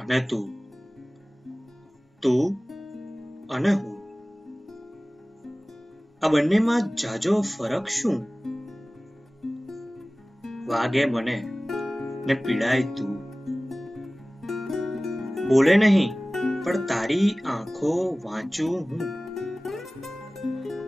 અને તું. તું અને હું. આ બંનેમાં જાજો ફરક શું? વાગે મને ને પીડાય તું. બોલે નહીં, પણ તારી આંખો વાંચું હું.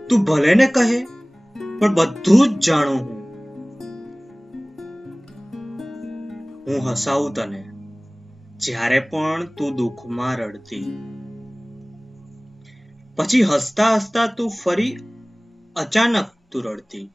તું ભલે ને કહે, પણ બધું જ જાણું હું. હું હસાવું તને. જ્યારે પણ તું દુઃખમાં રડતી. પછી હસતા હસતા તું ફરી અચાનક તું રડતી.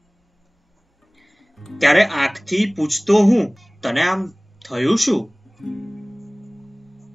ત્યારે આંખથી પૂછતો હું, તને આમ થયું શું?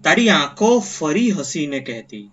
તારી આંખો ફરી હસીને કહેતી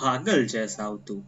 પાગલ છે સાવ તું.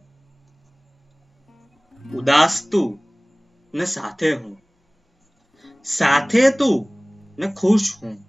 ઉદાસ તું ને સાથે હું. સાથે તું ને ખુશ હું.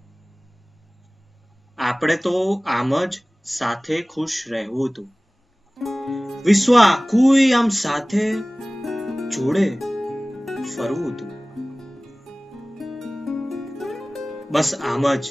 આપણે તો આમ જ સાથે ખુશ રહેવું હતું. વિશ્વ આખું આમ સાથે જોડે ફરવું હતું. બસ આમ જ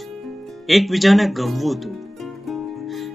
એકબીજાને ગમવું તું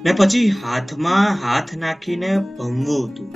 ને પછી હાથમાં હાથ નાખીને ભમવું હતું.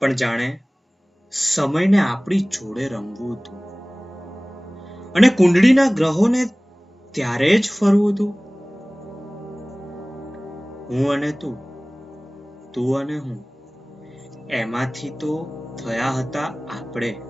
પણ જાણે સમયને આપણી જોડે રમવું હતું. અને કુંડળીના ગ્રહોને ત્યારે જ ફરવું હતું હું અને તું તું અને હું, એમાંથી તો થયા હતા આપણે.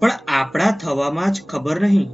પણ આપણા થવામાં જ ખબર નહીં,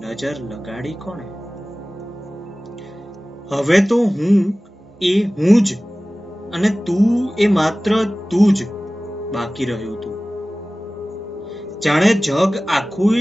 નજર લગાડી કોણે? હવે તો હું એ હું જ અને તું એ માત્ર તું જ બાકી રહ્યું તું. જાણે જગ આખું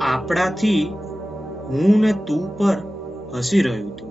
આપણાથી હું ને તું પર હસી રહ્યું હતું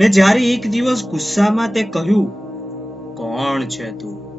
ને જ્યારે એક દિવસ ગુસ્સામાં તે કહ્યું, કોણ છે તું?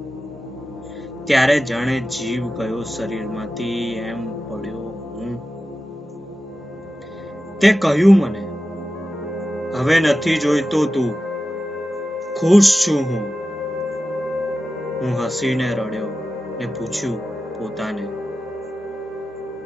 ત્યારે જાણે જીવ ગયો શરીરમાંથી, એમ પડ્યો હું. તે કહ્યું મને, હવે નથી જોઈતો તું. ખુશ છું હું. હું હસીને રડ્યો ને પૂછ્યું પોતાને,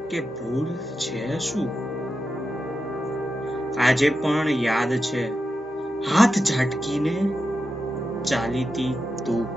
કે ભૂલ છે શું? આજે પણ યાદ છે. હાથ ઝાટકીને ચાલીતી તું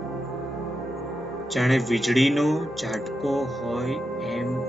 જાણે વીજળીનો ઝાટકો હોય એમ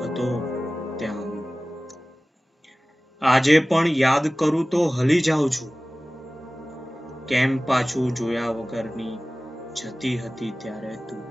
હતો ત્યાં. હું આજે પણ યાદ કરું તો હલી જાઉં છું. કેમ પાછું જોયા વગરની જતી હતી ત્યારે તું.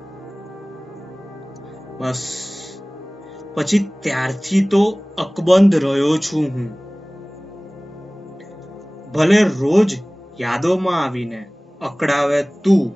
બસ. પછી ત્યારથી તો અકબંધ રહ્યો છું હું. ભલે રોજ યાદોમાં આવીને અકળાવે તું.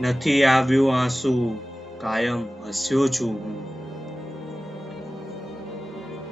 નથી આવ્યું આંસુ, કાયમ હસ્યો છું હું.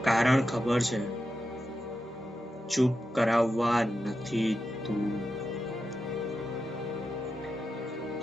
કારણ ખબર છે, ચૂપ કરાવવા નથી તું.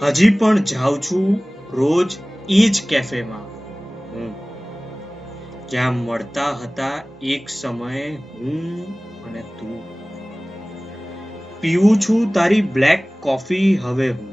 હજી પણ જાઉં છું રોજ એ જ કેફેમાં હું. જ્યાં મળતા હતા એક સમયે હું અને તું. પીવું છું તારી બ્લેક કોફી હવે હું.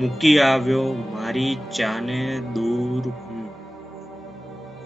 મૂકી આવ્યો મારી ચાને દૂર હું.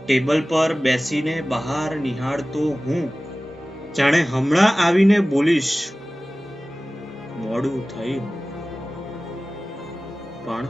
ટેબલ પર બેસીને બહાર નિહાળતો હું. જાણે હમણાં આવીને બોલીશ, મોડું થયું પણ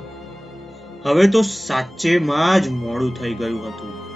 હવે તો સાચેમાં જ મોડું થઈ ગયું હતું.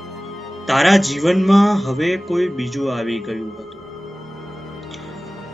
તારા જીવનમાં હવે કોઈ બીજું આવી ગયું હતું?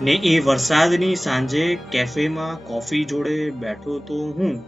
ને એ વરસાદની સાંજે કેફેમાં કોફી જોડે બેઠો તો હું?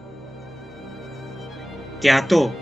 ત્યાં તો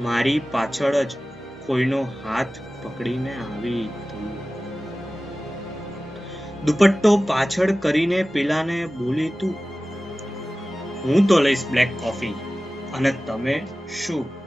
મારી પાછળ જ કોઈનો હાથ પકડીને આવી દુપટ્ટો પાછળ કરીને પેલાને બોલી, તું, હું તો લઈશ બ્લેક કોફી. અને તમે શું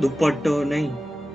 દુપટ્ટો નહીં,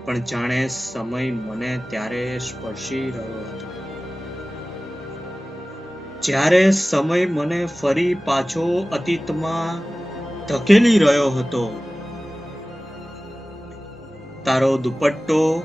પણ જાણે સમય મને ત્યારે સ્પર્શી રહ્યો હતો. જ્યારે સમય મને ફરી પાછો અતીતમાં ધકેલી રહ્યો હતો, તારો દુપટ્ટો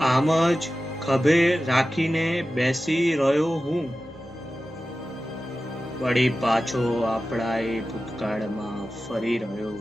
આમ જ ખભે રાખીને બેસી રહ્યો હું. વળી પાછો આપણા એ ભૂતકાળમાં ફરી રહ્યો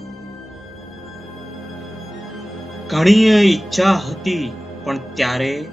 ઘણી ઈચ્છા હતી, પણ ત્યારે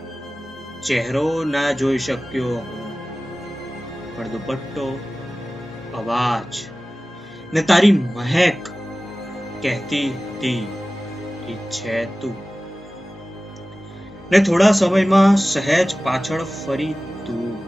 ચહેરો ના જોઈ શક્યો. પણ દુપટ્ટો, અવાજ ને તારી મહેક કહેતી હતી કે, છે તું. ને થોડા સમયમાં સહેજ પાછળ ફરી તું.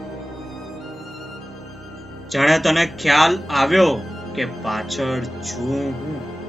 જાણે તને ખ્યાલ આવ્યો કે પાછળ છું હું.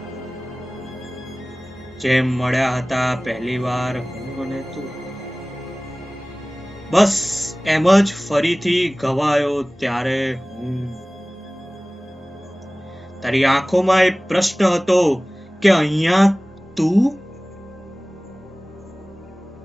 જેમ મળ્યા હતા પહેલી વાર હું અને તું. બસ એમ જ ફરીથી ગવાયો ત્યારે હું. તારી આંખોમાં એ પ્રશ્ન હતો કે અહીંયા તું?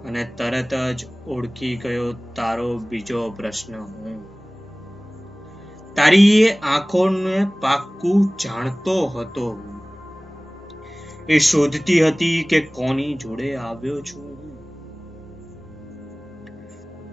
અને તરત જ ઓળખી ગયો તારો બીજો પ્રશ્ન હું. તારી એ આંખોને પાક્કું જાણતો હતો એ શોધતી હતી કે કોની જોડે આવ્યો છું.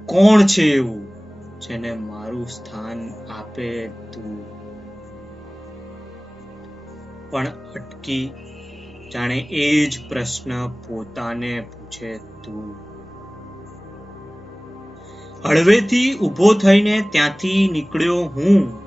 કોણ છે એવું જેને મારું સ્થાન આપે તું? પણ અટકી જાણે એ જ પ્રશ્ન પોતાને પૂછે તું. હળવેથી ઊભો થઈને ત્યાંથી નીકળ્યો હું.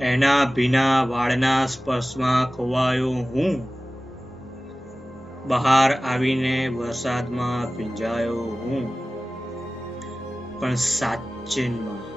એના ભીના વાળના સ્પર્શમાં ખોવાયો હું. બહાર આવીને વરસાદમાં ભીંજાયો હું. પણ સાચેનમાં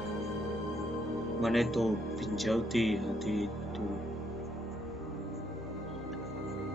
મને તો ભીંજવતી હતી તું.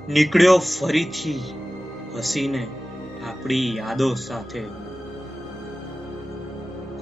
નીકળ્યો ફરીથી હસીને આપણી યાદો સાથે.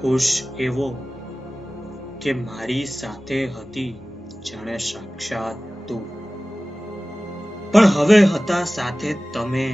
ખુશ એવો કે મારી સાથે હતી જાણે સાક્ષાત તું. પણ હવે હતા સાથે તમે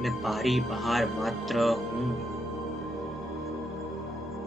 ને પારી બહાર માત્ર હું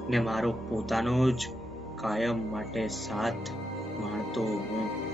ને મારો પોતાનો જ કાયમ માટે સાથ માણતો હું.